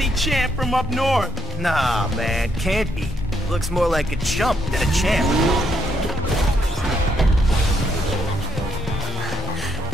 any champ from up north. Nah, man, can't be. Looks more like a chump than a champ.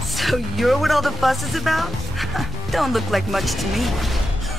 So you're what all the fuss is about? Don't look like much to me.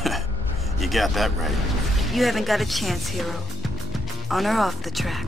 You got that right. You haven't got a chance, hero. On or off the track.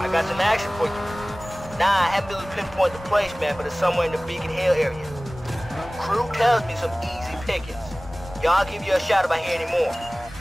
I got some action for you. Nah, I haven't really pinpoint the place, man, but it's somewhere in the Beacon Hill area. Crew tells me some easy pickings. Y'all give you a shout if I hear any more.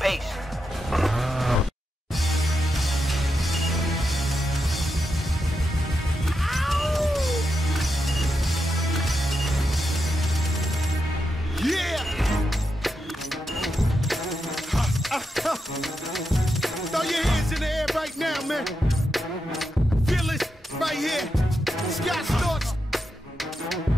Peace.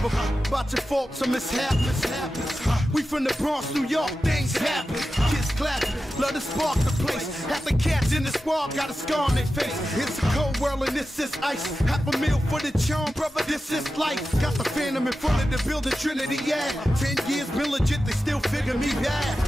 Fuck about your faults or mishaps. We from the Bronx, New York, things happen. Kids clapping, love to spark the place. Half the cats in the squad got a scar on their face. It's a cold world and this is ice. Half a meal for the charm, brother, this is life. Got the phantom in front of the building, Trinity, yeah. Ten years been legit, they still figure me bad.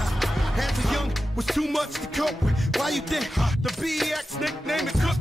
As a young, was too much to cope with. Why you think the BX nickname is Cook?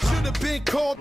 Should have been called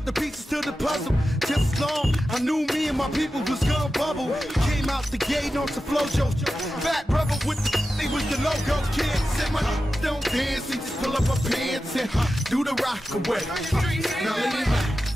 put the pieces to the puzzle. Just as long, I knew me and my people was gonna bubble. Came out the gate on some flojo. Fat brother with the they was the logo kid. Said my don't dance, he just pull up my pants and do the rock away. Now lean back,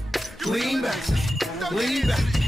lean back, lean back.